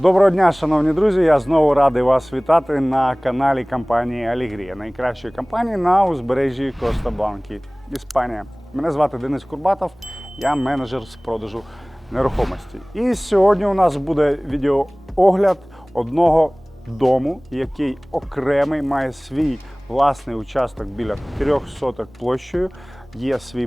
Доброго дня, шановні друзі! Я знову радий вас вітати на каналі компанії Алігрія, найкращої компанії на узбережжі Коста Бланки, Іспанія. Мене звати Денис Курбатов, я менеджер з продажу нерухомості. І сьогодні у нас буде відеоогляд одного дому, який окремий має свій власний участок біля 3 соток площею. Є свій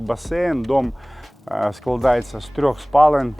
басейн, дом складається з трьох спален,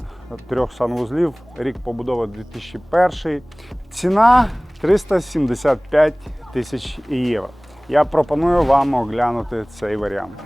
трьох санвузлів. Рік побудови 2001. Ціна 375 тисяч євро. Я пропоную вам оглянути цей варіант.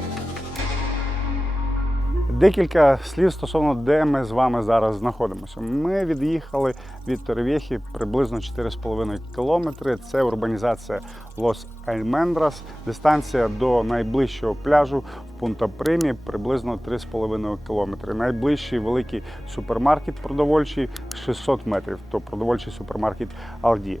Декілька слів стосовно де ми з вами зараз знаходимося. Ми від'їхали від Торевєхи приблизно 4,5 кілометри. Це урбанізація Лос Альмендрас. Дистанція до найближчого пляжу в Пунта Примі приблизно 3,5 кілометри. Найближчий великий супермаркет продовольчий 600 метрів, то продовольчий супермаркет Алді.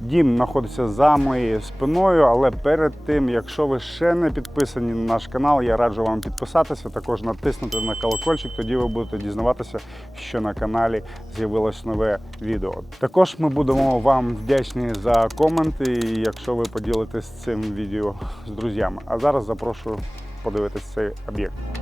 Дім знаходиться за моєю спиною, але перед тим, якщо ви ще не підписані на наш канал, я раджу вам підписатися, також натиснути на колокольчик, тоді ви будете дізнаватися, що на каналі з'явилось нове відео. Також ми будемо вам вдячні за коменти, якщо ви поділитесь цим відео з друзями. А зараз запрошую подивитись цей об'єкт.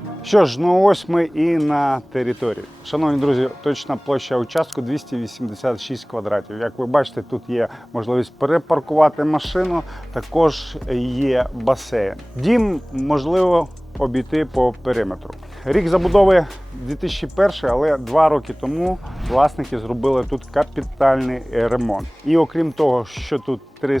Що ж, ну ось ми і на території. Шановні друзі, точна площа участку 286 квадратів. Як ви бачите, тут є можливість перепаркувати машину, також є басейн. Дім можливо обійти по периметру. Рік забудови 2001, але два роки тому власники зробили тут капітальний е, ремонт. І окрім того, що тут три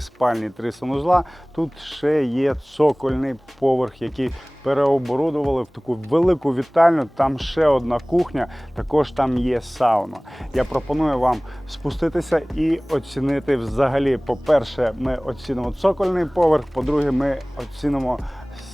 спальні, три санузла, тут ще є цокольний поверх, який переоборудували в таку велику вітальню. Там ще одна кухня, також там є сауна. Я пропоную вам спуститися і оцінити взагалі. По-перше, ми оцінимо цокольний поверх, по-друге, ми оцінимо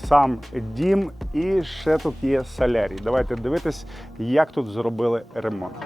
сам дім і ще тут є солярій. Давайте дивитись, як тут зробили ремонт.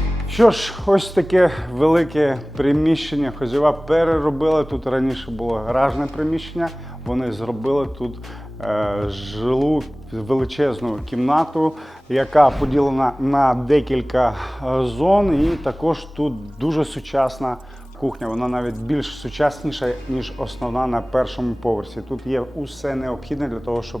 Що ж, ось таке велике приміщення. Хозяєва переробили. Тут раніше було гаражне приміщення. Вони зробили тут е, жилу величезну кімнату, яка поділена на декілька е, зон. І також тут дуже сучасна кухня. Вона навіть більш сучасніша, ніж основна на першому поверсі. Тут є усе необхідне для того, щоб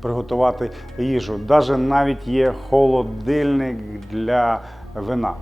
приготувати їжу. Даже навіть є холодильник для вина.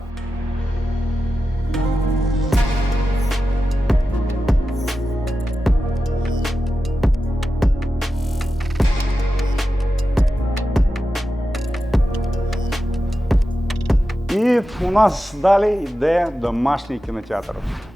У нас далі йде домашній кінотеатр.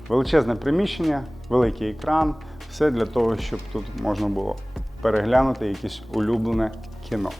Величезне приміщення, великий екран, все для того, щоб тут можна було переглянути якесь улюблене кіно.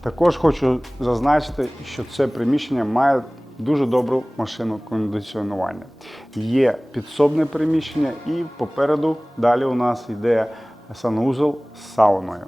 Також хочу зазначити, що це приміщення має дуже добру машину кондиціонування. Є підсобне приміщення, і попереду далі у нас йде санузел з сауною.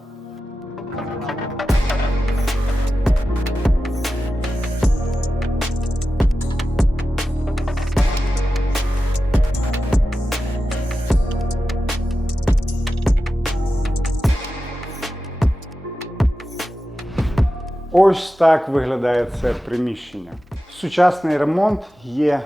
Ось так виглядає це приміщення. Сучасний ремонт є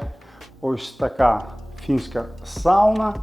ось така фінська сауна,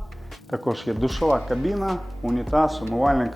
також є душова кабіна, унітаз, умивальник.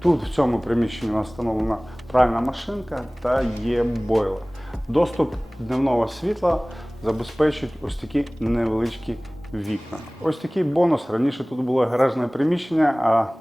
Тут в цьому приміщенні встановлена пральна машинка та є бойлер. Доступ дневного світла забезпечують ось такі невеличкі вікна. Ось такий бонус. Раніше тут було гаражне приміщення, а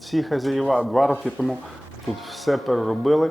ці хазяїва два роки тому тут все переробили.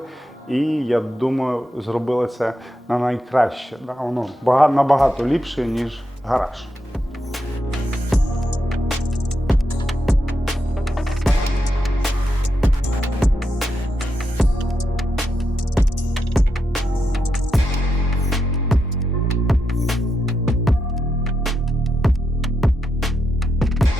І я думаю, зробили це на найкраще. Воно бага- набагато ліпше, ніж гараж.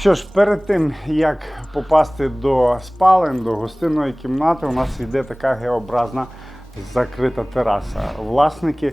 Що ж, перед тим як попасти до спалень, до гостинної кімнати, у нас йде така геобразна закрита тераса. Власники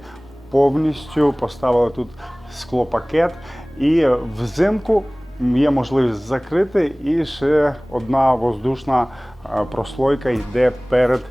повністю поставили тут склопакет, і взимку є можливість закрити, і ще одна воздушна е, прослойка йде перед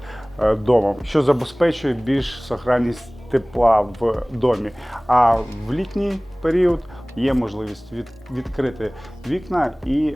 е, домом, що забезпечує більш сохранність тепла в домі. А в літній період є можливість від, відкрити вікна і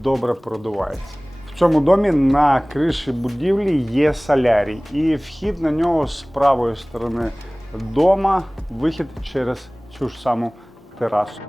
добре продувається. В цьому домі на криші будівлі є солярій, і вхід на нього з правої сторони дома, вихід через цю ж саму терасу.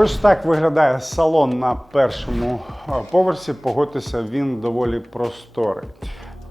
Ось так виглядає салон на першому е, поверсі. Погодьтеся, він доволі просторий.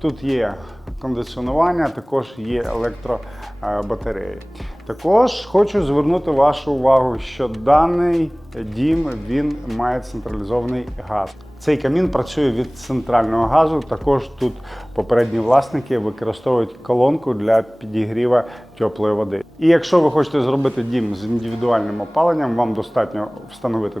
Тут є кондиціонування, також є електробатареї. Також хочу звернути вашу увагу, що даний дім він має централізований газ. Цей камін працює від центрального газу. Також тут попередні власники використовують колонку для підігріва теплої води. І якщо ви хочете зробити дім з індивідуальним опаленням, вам достатньо встановити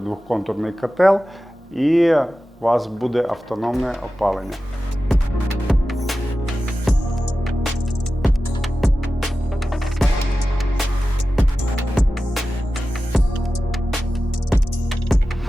двохконтурний котел, і у вас буде автономне опалення.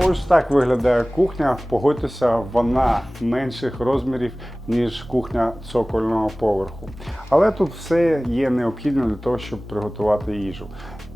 Ось так виглядає кухня. Погодьтеся, вона менших розмірів, ніж кухня цокольного поверху. Але тут все є необхідне для того, щоб приготувати їжу.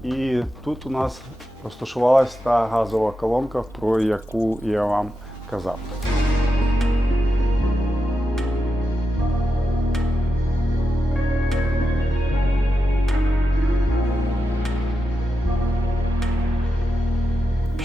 І тут у нас розташувалась та газова колонка, про яку я вам казав.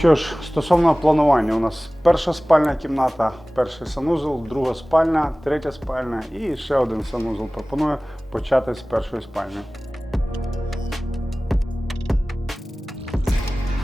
Що ж, стосовно планування, у нас перша спальна кімната, перший санузел, друга спальня, третя спальня і ще один санузел. Пропоную почати з першої спальні.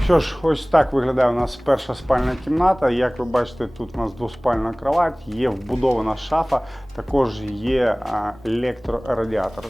Що ж, ось так виглядає у нас перша спальна кімната. Як ви бачите, тут у нас двоспальна кровать, є вбудована шафа, також є електрорадіатор.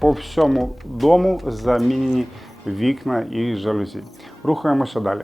По всьому дому замінені вікна і жалюзі. Рухаємося далі.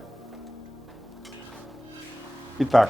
І так,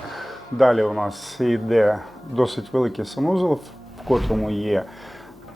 далі у нас йде досить великий санузел, в котрому є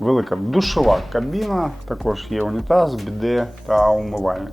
велика душова кабіна, також є унітаз, біде та умивальник.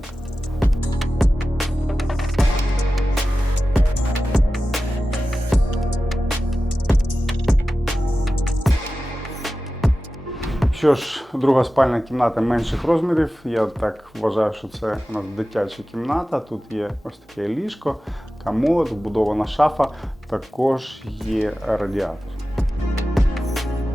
Що ж, друга спальна кімната менших розмірів. Я так вважаю, що це у нас дитяча кімната. Тут є ось таке ліжко, комод, вбудована шафа, також є радіатор.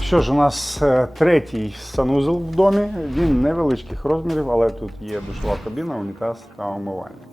Що ж, у нас е, третій санузел в домі. Він невеличких розмірів, але тут є душова кабіна, унітаз та умивальник.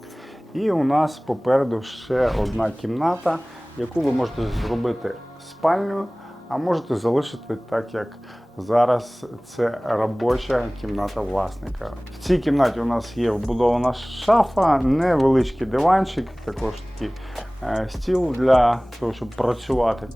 І у нас попереду ще одна кімната, яку ви можете зробити спальною, а можете залишити так, як зараз це робоча кімната власника. В цій кімнаті у нас є вбудована шафа, невеличкий диванчик, також такий е, стіл для того, щоб працювати.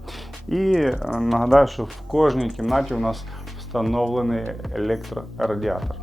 І е, нагадаю, що в кожній кімнаті у нас встановлений електрорадіатор.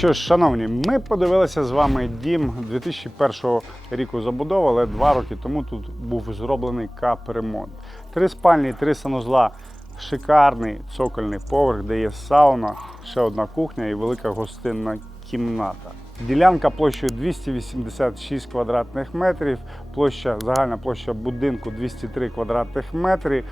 Що ж, шановні, ми подивилися з вами дім 2001 ріку забудови, але два роки тому тут був зроблений капремонт. Три спальні, три санузла, шикарний цокольний поверх, де є сауна, ще одна кухня і велика гостинна кімната. Ділянка площею 286 квадратних метрів, площа, загальна площа будинку 203 квадратних метри,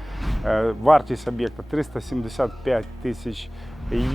е, вартість об'єкта 375 тисяч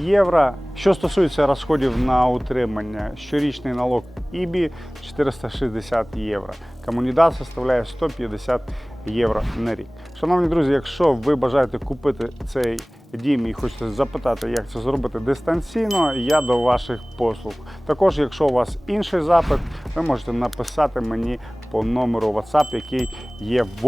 євро. Що стосується розходів на утримання, щорічний налог ІБІ 460 євро. Комунідат составляє 150 євро на рік. Шановні друзі, якщо ви бажаєте купити цей дім і хочете запитати, як це зробити дистанційно, я до ваших послуг. Також, якщо у вас інший запит, ви можете написати мені по номеру WhatsApp, який є в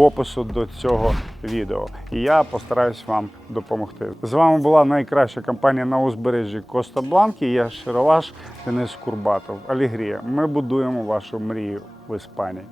опису до цього відео. І я постараюсь вам допомогти. З вами була найкраща компанія на узбережжі Коста Бланки. Я щиро ваш Денис Курбатов. Алігрія. Ми будуємо вашу мрію в Іспанії.